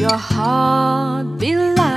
your heart be light.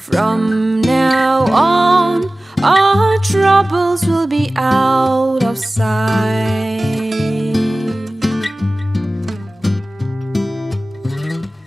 From now on, our troubles will be out of sight.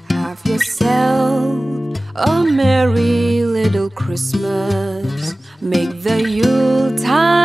Have yourself a merry little Christmas. Make the Yuletide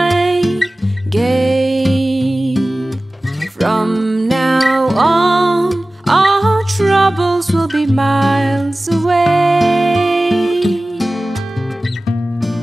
be miles away.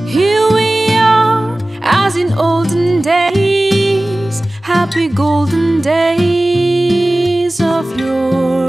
Here we are, as in olden days, happy golden days of yore.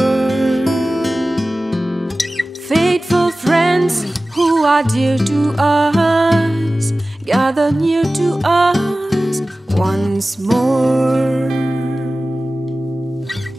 Faithful friends who are dear to us, gather near to us once more.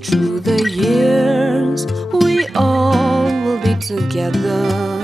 Through the years, together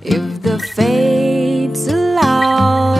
if the fates allow.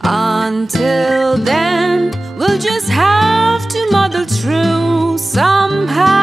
Until then, we'll just have to muddle through somehow.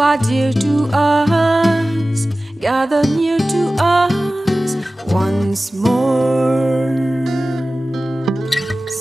Are dear to us, gather near to us once more.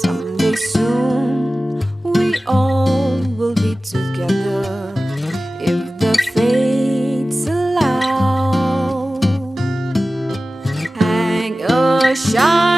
Someday soon we all will be together if the fates allow. Hang a shine.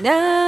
No.